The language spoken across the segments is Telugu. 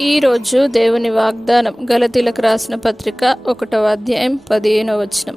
ఈరోజు దేవుని వాగ్దానం గలతీలకు రాసిన పత్రిక ఒకటవ అధ్యాయం పదిహేనవ వచనం.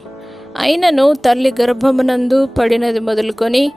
అయినను తల్లి గర్భమునందు పడినది మొదలుకొని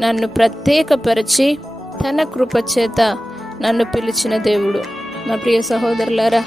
నన్ను ప్రత్యేకపరిచి తన కృపచేత నన్ను పిలిచిన దేవుడు. నా ప్రియ సహోదరులారా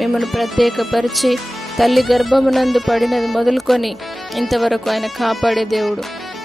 మిమ్మల్ని ప్రత్యేకపరిచి తల్లి గర్భమునందు పడినది మొదలుకొని ఇంతవరకు ఆయన కాపాడే దేవుడు.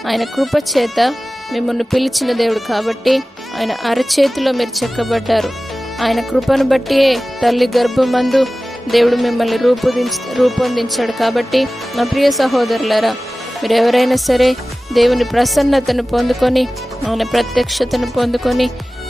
ఆయన కృపచేత మిమ్మల్ని పిలిచిన దేవుడు కాబట్టి ఆయన అరచేతిలో మీరు చెక్కబడ్డారు. ఆయన కృపను బట్టి తల్లి గర్భమందు దేవుడు మిమ్మల్ని రూపొందించ రూపొందించాడు కాబట్టి నా ప్రియ సహోదరులరా మీరు ఎవరైనా సరే దేవుని ప్రసన్నతను పొందుకొని ఆయన ప్రత్యక్షతను పొందుకొని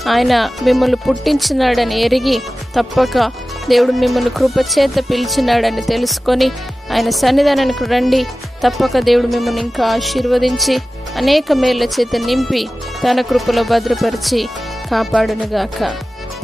ఆయన మిమ్మల్ని పుట్టించినాడని ఎరిగి తప్పక దేవుడు మిమ్మల్ని కృపచేత పిలిచినాడని తెలుసుకొని ఆయన సన్నిధానానికి రండి తప్పక దేవుడు మిమ్మల్ని ఇంకా ఆశీర్వదించి అనేక మేళ్ళ చేత నింపి తన కృపలో భద్రపరిచి కాపాడునుగాక.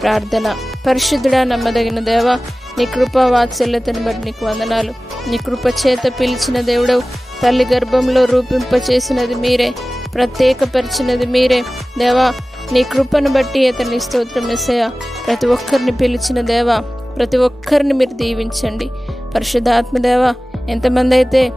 ప్రార్థన. పరిశుద్ధుడా నమ్మదగిన దేవ నీ కృపా వాత్సల్యతను బట్టి నీకు వందనాలు. నీ కృప చేత పిలిచిన దేవుడవు తల్లి గర్భంలో రూపింపచేసినది మీరే ప్రత్యేకపరిచినది మీరే. దేవా నీ కృపను బట్టి అతని స్తోత్రం ఎసయ ప్రతి ఒక్కరిని పిలిచిన దేవా ప్రతి ఒక్కరిని మీరు దీవించండి. పరిశుద్ధాత్మదేవ ఎంతమంది అయితే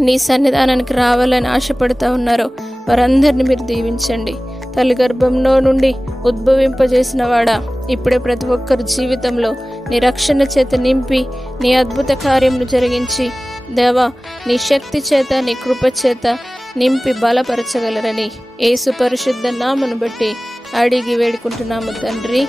నీ సన్నిధానానికి రావాలని ఆశపడుతూ ఉన్నారో వారందరిని మీరు దీవించండి. తల్లి గర్భంలో నుండి ఉద్భవింపజేసిన వాడా ఇప్పుడే ప్రతి ఒక్కరి జీవితంలో నీ రక్షణ చేత నింపి నీ అద్భుత కార్యమును జరిగించి దేవా నీ శక్తి చేత నీ కృప చేత నింపి బలపరచగలరని ఏసు పరిశుద్ధ నామను బట్టి అడిగి వేడుకుంటున్నాము తండ్రి.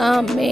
ఆమె